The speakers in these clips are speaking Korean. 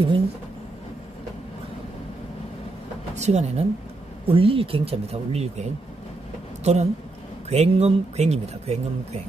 이번 시간에는 울릴 괭자입니다. 울릴 괭 또는 굉음 괭입니다. 굉음 괭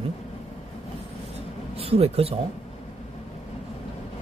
술의 거죠.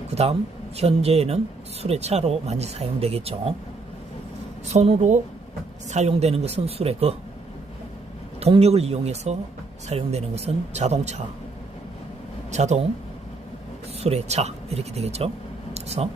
그 다음 현재에는 술의 차로 많이 사용되겠죠. 손으로 사용되는 것은 술의 거 동력을 이용해서 사용되는 것은 자동차 자동 수레차 이렇게 되겠죠. 그래서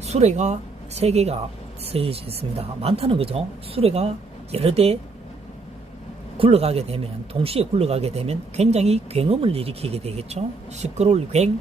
수레가 세 개가 쓰여져 있습니다. 많다는 거죠. 수레가 여러 대 굴러가게 되면 동시에 굴러가게 되면 굉장히 굉음을 일으키게 되겠죠. 시끄러울 굉,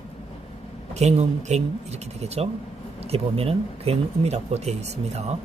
갱음, 갱 이렇게 되겠죠. 이렇게 보면은 굉음이라고 되어 있습니다.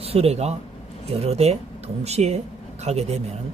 수레가 여러 대 동시에 가게 되면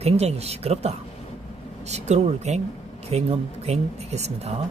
굉장히 시끄럽다. 시끄러울 굉, 굉음, 굉 되겠습니다.